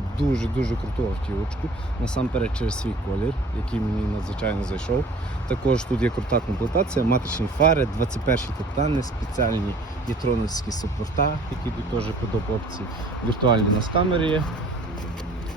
купити дуже-дуже круту автівочку. Насамперед через свій колір, який мені надзвичайно зайшов. Також тут є крута комплектація, матричні фари, 21 титани, спеціальні єтроновські супорта, які йдуть теж під опції. Віртуальні у нас камери є,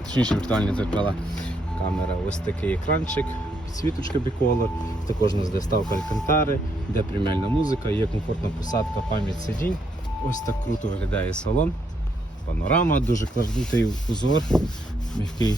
точніше віртуальні дзеркала. Камера, ось такий екранчик, підсвіточка біколор. Також у нас де ставка алькантари, де преміальна музика, є комфортна посадка, пам'ять сидінь. Ось так круто виглядає салон. Панорама, дуже кладутий узор, м'який,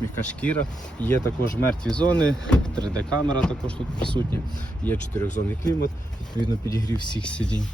м'яка шкіра. Є також мертві зони, 3D-камера також тут присутня, є 4-зонний клімат, відповідно підігрів всіх сидінь.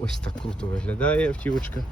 Ось так круто виглядає автівочка.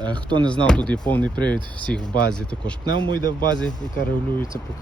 Е, Хто не знав, тут є повний привід всіх в базі, також пневмо йде в базі, яка регулюється по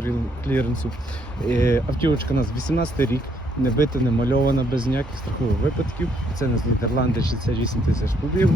кліренсу. Е, Автівочка у нас 18 рік, не бита, не мальована, без ніяких страхових випадків. Це не з Нідерланди 68 тисяч кубів.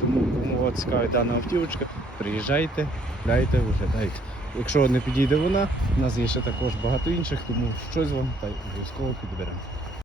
Тому кому от цікавить дана автівочка, приїжджайте, дайте, виглядайте. Якщо не підійде вона, у нас є ще також багато інших, тому щось вам та обов'язково підберемо.